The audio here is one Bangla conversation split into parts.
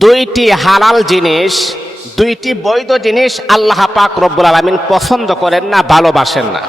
দুইটি হালাল জিনিস, দুইটি বৈধ জিনিস আল্লাহ পাক রব্বুল আলমিন পছন্দ করেন না, ভালোবাসেন না।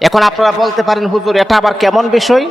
এখন আপনারা বলতে পারেন, হুজুর, এটা আবার কেমন বিষয়?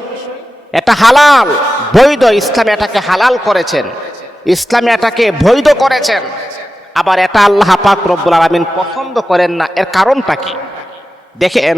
এটা হালাল, বৈধ, ইসলাম এটাকে হালাল করেছেন। ইসলাম এটাকে বৈধ করেছেন। আবার এটা আল্লাহ পাক রব্বুল আলমিন পছন্দ করেন না, এর কারণটা কি? দেখেন,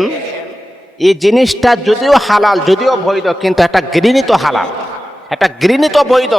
এই জিনিসটা যদিও হালাল, যদিও বৈধ, কিন্তু একটা গৃহীত হালাল। একটা গৃহীত বৈধ।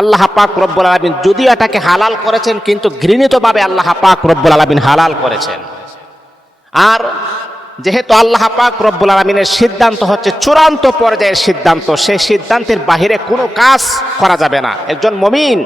আল্লাহ পাক রব্বুল আলমিন যদিও এটাকে হালাল করেছেন, কিন্তু ঘৃণিতভাবে আল্লাহ পাক রব্বুল আলমিন হালাল করেছেন। আর যেহেতু আল্লাহ পাক রব্বুল আলমিনের সিদ্ধান্ত হচ্ছে চূড়ান্ত পর্যায়ের সিদ্ধান্ত, সেই সিদ্ধান্তের বাহিরে কোনো কাজ করা যাবে না। একজন মমিন,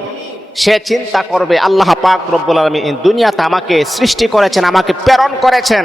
সে চিন্তা করবে, আল্লাহ পাক রব্বুল আলমিন দুনিয়াতে আমাকে সৃষ্টি করেছেন, আমাকে প্রেরণ করেছেন।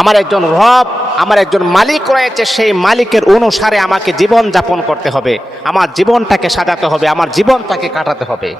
আমার একজন রব আমার একজন মালিক রয়েছে, সেই মালিকের অনুসারে আমাকে জীবন যাপন করতে হবে। আমার জীবনটাকে সাজাতে হবে, আমার জীবনটাকে কাটাতে হবে।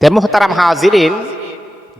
তে মোহতারাম হাজিরিন,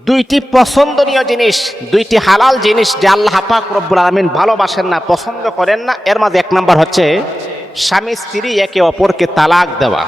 দুইটি পছন্দনীয় জিনিস, দুইটি হালাল জিনিস যে আল্লাহ পাক রব্বুল আলমিন ভালোবাসেন না, পছন্দ করেন না, এর মাঝে এক নম্বর হচ্ছে, স্বামী স্ত্রী একে অপরকে তালাক দেওয়া।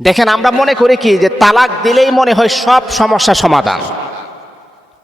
দেখেন, আমরা মনে করি কি যে তালাক দিলেই মনে হয় সব সমস্যা সমাধান।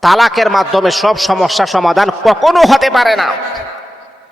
তালাকের মাধ্যমে সব সমস্যা সমাধান কখনো হতে পারে না।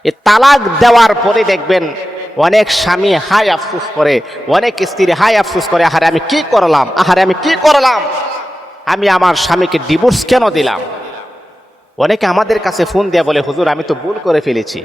এই তালাক দেওয়ার পরে দেখবেন অনেক স্বামী হাই আফসুস করে, অনেক স্ত্রী হাই আফসুস করে, আহারে আমি কি করলাম, আহারে আমি কি করলাম? আমি আমার স্বামীকে ডিভোর্স কেন দিলাম? অনেকে আমাদের কাছে ফোন দিয়ে বলে, হুজুর, আমি তো ভুল করে ফেলেছি।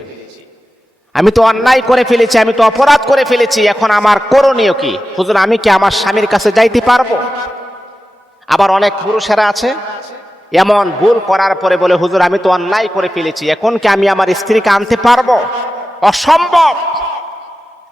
আমি তো অন্যায় করে ফেলেছি, আমি তো অপরাধ করে ফেলেছি, এখন আমার করণীয় কি? হুজুর, আমি কি আমার স্বামীর কাছে যাইতে পারব? আবার অনেক পুরুষেরা আছে এমন ভুল করার পরে বলে, হুজুর, আমি তো অন্যায় করে ফেলেছি। এখন কি আমি আমার স্ত্রীকে আনতে পারব? অসম্ভব!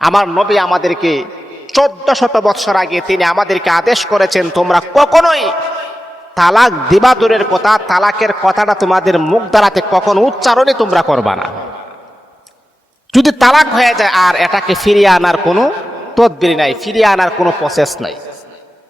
আমার নবী আমাদেরকে চোদ্দ শত বৎসর আগে তিনি আমাদেরকে আদেশ করেছেন, তোমরা কখনোই তালাক দিবা দূরের কথা, তালাকের কথাটা তোমাদের মুখ দ্বারাতে কখনো উচ্চারণে তোমরা করবা না। যদি তালাক হয়ে যায়, আর এটাকে ফিরিয়ে আনার কোনো তদবির নাই, ফিরিয়ে আনার কোনো প্রসেস নাই,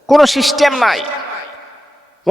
কোনো সিস্টেম নাই।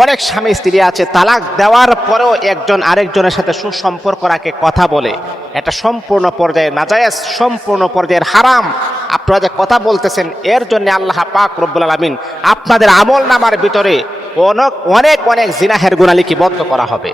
অনেক স্বামী স্ত্রী আছে, তালাক দেওয়ার পরেও একজন আরেকজনের সাথে সুসম্পর্ক রাখে, কথা বলে। এটা সম্পূর্ণ পর্যায়ে নাজায়েজ, সম্পূর্ণ পর্যায়ের হারাম। আপনারা যে কথা বলতেছেন, এর জন্য আল্লাহ পাক রব্বুল আলমিন আপনাদের আমল নামার ভিতরে অনেক অনেক অনেক জিনাহের গুণালিকে বদ্ধ করা হবে।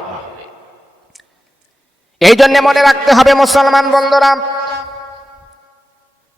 এই জন্য মনে রাখতে হবে মুসলমান বন্ধুরা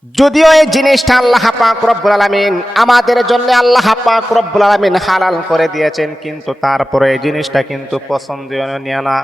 যদিও এই জিনিসটা আল্লাহ পাক রব্বুল আলামিন আমাদের জন্য আল্লাহ পাক রব্বুল আলামিন হালাল করে দিয়েছেন, কিন্তু তারপরে এই জিনিসটা কিন্তু পছন্দনীয় না।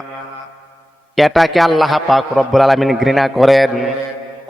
এটাকে আল্লাহ পাক রব্বুল আলামিন ঘৃণা করেন।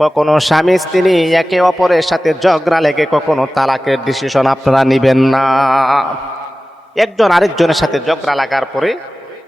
কখনো স্বামী স্ত্রী একে অপরের সাথে ঝগড়া লেগে কখনো তালাকের ডিসিশন আপনারা নেবেন না। একজন আরেকজনের সাথে ঝগড়া লাগার পরে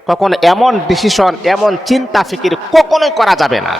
কখনো এমন ডিসিশন এমন চিন্তা ফিকির কখনোই করা যাবে না।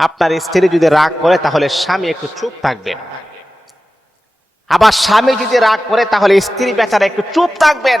আপনার স্ত্রী যদি রাগ করে, তাহলে স্বামী একটু চুপ থাকবেন আবার স্বামী যদি রাগ করে, তাহলে স্ত্রী বেচারা একটু চুপ থাকবেন।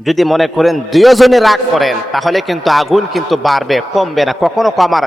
যদি মনে করেন দুজনে রাগ করেন, তাহলে কিন্তু আগুন কিন্তু বাড়বে, কমবে না। কখনো কমার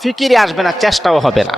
ফিকিরে আসবে না, চেষ্টাও হবে না।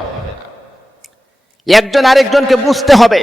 একজন আরেকজনকে বুঝতে হবে।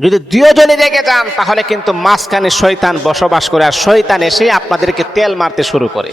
যদি দুজনে রেগে যান, তাহলে কিন্তু মাঝখানে শয়তান বসবাস করে, আর শয়তান এসে আপনাদেরকে তেল মারতে শুরু করে।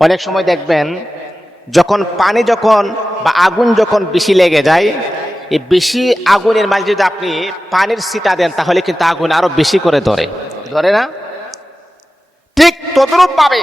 অনেক সময় দেখবেন যখন পানি যখন বা আগুন যখন বেশি লেগে যায়, এই বেশি আগুনের মাঝে যদি আপনি পানির সিটা দেন, তাহলে কিন্তু আগুন আরও বেশি করে ধরে। ধরে না? ঠিক তদ্রূপ পাবে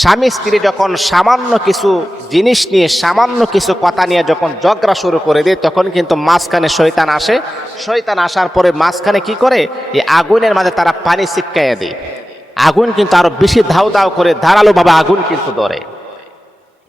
স্বামী স্ত্রী যখন সামান্য কিছু জিনিস নিয়ে, সামান্য কিছু কথা নিয়ে যখন ঝগড়া শুরু করে দেয়, তখন কিন্তু মাঝখানে শৈতান আসে। শৈতান আসার পরে মাঝখানে কি করে? এই আগুনের মাঝে তারা পানি ছিটকাইয়া দেয়। আগুন কিন্তু আরও বেশি ধাউ ধাউ করে, ধারালোভাবে আগুন কিন্তু ধরে।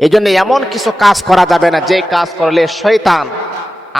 এই জন্য এমন কিছু কাজ করা যাবে না যে কাজ করলে শয়তান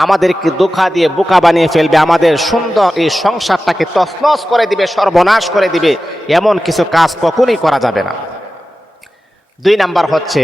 আমাদেরকে ধোকা দিয়ে বোকা বানিয়ে ফেলবে, আমাদের সুন্দর এই সংসারটাকে তছনছ করে দিবে, সর্বনাশ করে দিবে, এমন কিছু কাজ কখনই করা যাবে না। দুই নাম্বার হচ্ছে,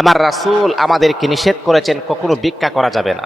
আমার রাসূল আমাদেরকে নিষেধ করেছেন কখনো ভিক্ষা করা যাবে না।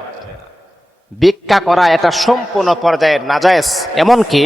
ভিক্ষা করা এটা সম্পূর্ণ পর্যায়ের নাজায়েজ, এমনকি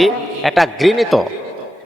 এটা ঘৃণিত।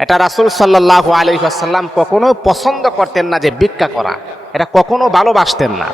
এটা রাসূল সাল্লাহ আলহাসাল্লাম কখনো পছন্দ করতেন না যে ভিক্ষা করা। এটা কখনো ভালোবাসতেন না।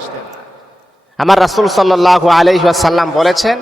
আমার রাসূল সাল্লাহ আলহাসাল্লাম বলেছেন,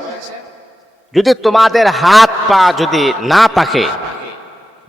যদি তোমাদের হাত পা যদি না থাকে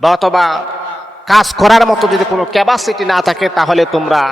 বা অথবা কাজ করার মতো যদি কোনো ক্যাপাসিটি না থাকে, তাহলে তোমরা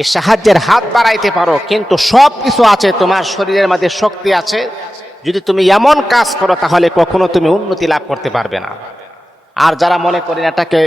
এই সাহায্যের হাত বাড়াইতে পারো। কিন্তু সব কিছু আছে, তোমার শরীরের মধ্যে শক্তি আছে। যদি তুমি এমন কাজ করো, তাহলে কখনো তুমি উন্নতি লাভ করতে পারবে না। আর যারা মনে করেন এটাকে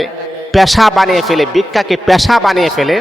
পেশা বানিয়ে ফেলে, ভিক্ষাকে পেশা বানিয়ে ফেলে,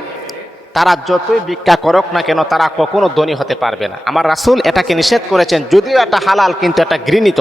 তারা যতই ভিক্ষা করক না কেন, তারা কখনো ধনী হতে পারবে না। আমার রাসুল এটাকে নিষেধ করেছেন, যদিও এটা হালাল, কিন্তু এটা ঘৃণিত।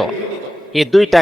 এই দুইটা